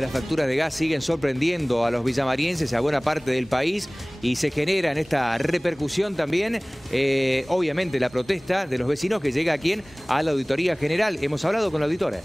Las facturas de gas siguen sorprendiendo a los villamarienses, a buena parte del país, y se genera en esta repercusión también, eh, obviamente, la protesta de los vecinos que llega aquí a la Auditoría General. Hemos hablado con la auditora.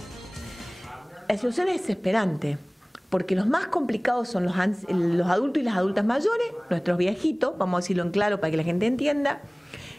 La situación es desesperante, porque los más complicados son los, los adultos y las adultas mayores, nuestros viejitos, vamos a decirlo en claro para que la gente entienda,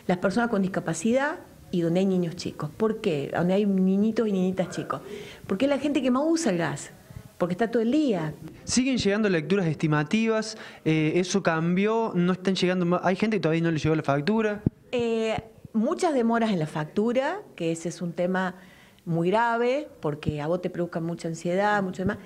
las personas con discapacidad, y donde hay niños chicos. ¿Por qué? Donde hay niñitos y niñitas chicos. Porque es la gente que más usa el gas porque está todo el día. Siguen llegando lecturas estimativas, eh, eso cambió, no están llegando más, hay gente que todavía no le llegó la factura. Eh, muchas demoras en la factura, que ese es un tema muy grave, porque a vos te provoca mucha ansiedad, mucho demás.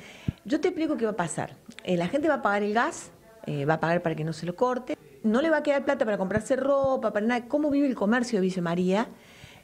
Yo te explico qué va a pasar. Eh, la gente va a pagar el gas, va a pagar para que no se lo corte, no le va a quedar plata para comprarse ropa, para nada. ¿Cómo vive el comercio de Villa María?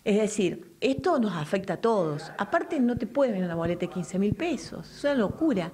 Es decir, esto nos afecta a todos. Aparte, no te puede venir una boleta de 15 mil pesos, es una locura.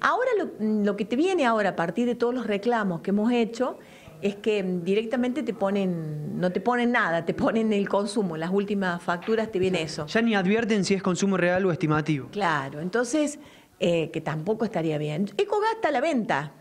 Ahora lo, que te viene ahora a partir de todos los reclamos que hemos hecho es que directamente te ponen, no te ponen nada, te ponen el consumo. Las últimas facturas te viene eso. Ya ni advierten si es consumo real o estimativo. Claro, entonces, eh, que tampoco estaría bien. Ecogasta la venta.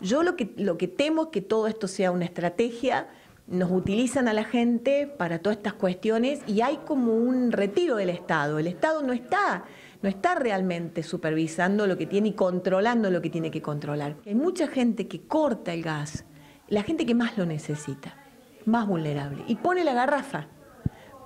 Yo lo que, lo que temo es que todo esto sea una estrategia nos utilizan a la gente para todas estas cuestiones y hay como un retiro del Estado. El Estado no está, no está realmente supervisando lo que tiene y controlando lo que tiene que controlar. Hay mucha gente que corta el gas, la gente que más lo necesita, más vulnerable, y pone la garrafa.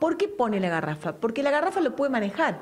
¿Por qué pone la garrafa? Porque la garrafa lo puede manejar.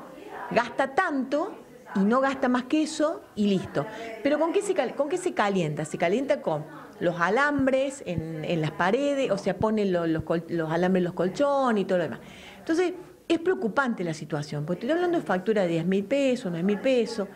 Gasta tanto y no gasta más que eso y listo. Pero ¿con qué se, con qué se calienta? Se calienta con los alambres en, las paredes, o sea, ponen los, los, alambres en los colchones y todo lo demás. Entonces, es preocupante la situación, porque estoy hablando de factura de 10 mil pesos, 9 mil pesos.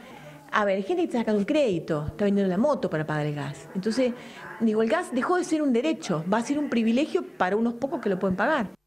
A ver, hay gente que está sacando un crédito, está vendiendo la moto para pagar el gas. Entonces, digo, el gas dejó de ser un derecho, va a ser un privilegio para unos pocos que lo pueden pagar.